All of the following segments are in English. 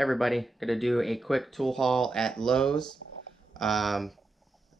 everybody, gonna do a quick tool haul at Lowe's. Um,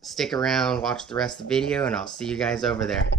stick around, watch the rest of the video, and I'll see you guys over there.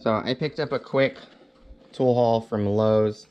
So I picked up a quick tool haul from Lowe's.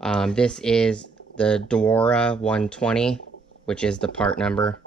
Um, this is the Dwara 120, which is the part number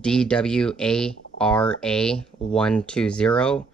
DWARA120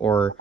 or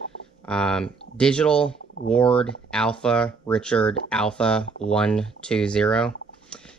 um, Digital Ward Alpha Richard Alpha 120.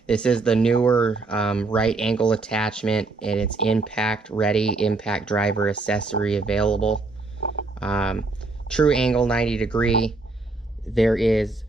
This is the newer um, right angle attachment and it's impact ready, impact driver accessory available. Um, true angle 90 degree. There is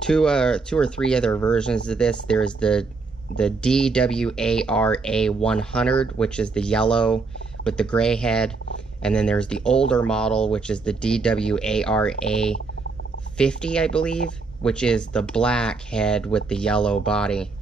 two uh two or three other versions of this. There's the the DWARA 100, which is the yellow with the gray head, and then there's the older model, which is the DWARA 50, I believe, which is the black head with the yellow body.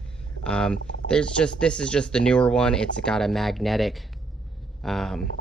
Um, there's just this is just the newer one. It's got a magnetic um,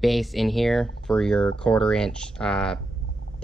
base in here for your quarter inch uh,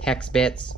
hex bits.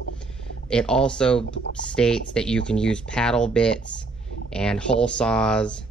It also states that you can use paddle bits and hole saws,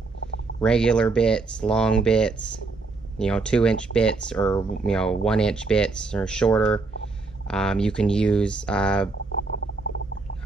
regular bits, long bits, you know, two inch bits or, you know, one inch bits or shorter. Um, you can use uh,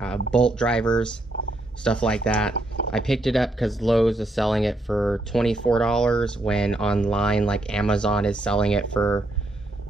uh, bolt drivers, stuff like that. I picked it up because Lowe's is selling it for $24 when online like Amazon is selling it for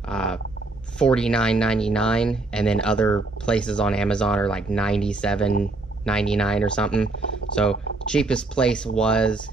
uh, $49.99 and then other places on Amazon are like $97.99 or something. So cheapest place was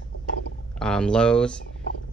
um, Lowe's.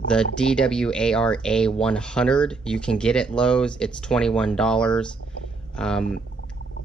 The DWARA 100 you can get at Lowe's. It's $21. Um,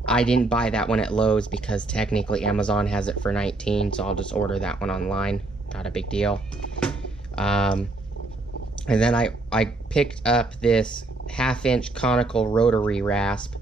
I didn't buy that one at Lowe's because technically Amazon has it for 19 so I'll just order that one online. Not a big deal. Um, and then I, I picked up this half inch conical rotary rasp.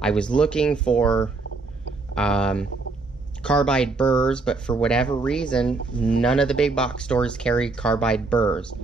I was looking for um, carbide burrs, but for whatever reason, none of the big box stores carry carbide burrs.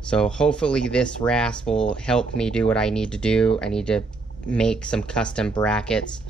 So hopefully this rasp will help me do what I need to do. I need to make some custom brackets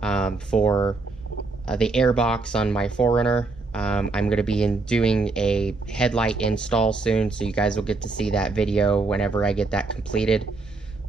um, for uh, the airbox on my 4Runner. Um, I'm going to be in doing a headlight install soon, so you guys will get to see that video whenever I get that completed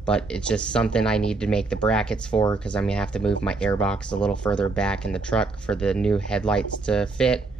but it's just something I need to make the brackets for because I'm going to have to move my airbox a little further back in the truck for the new headlights to fit.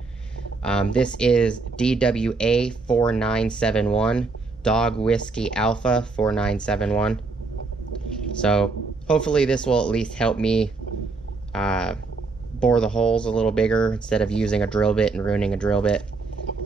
Um, this is DWA 4971, Dog Whiskey Alpha 4971. So hopefully this will at least help me uh, bore the holes a little bigger instead of using a drill bit and ruining a drill bit.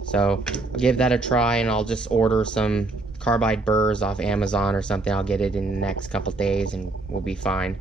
So I'll give that a try and I'll just order some carbide burrs off Amazon or something. I'll get it in the next couple days and we'll be fine.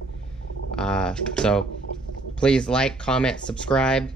Uh, so please like, comment, subscribe.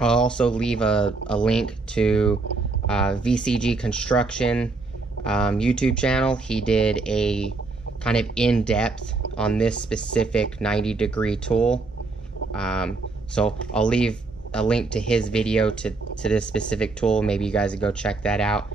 I'll also leave a, a link to uh, VCG Construction um, YouTube channel. He did a kind of in-depth on this specific 90 degree tool. Um, so I'll leave a link to his video to, to this specific tool. Maybe you guys would go check that out.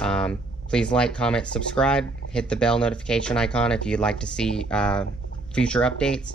Um, Please like, comment, subscribe, hit the bell notification icon if you'd like to see uh, future updates.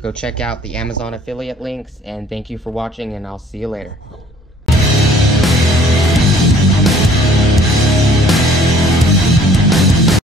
Go check out the Amazon affiliate links, and thank you for watching, and I'll see you later.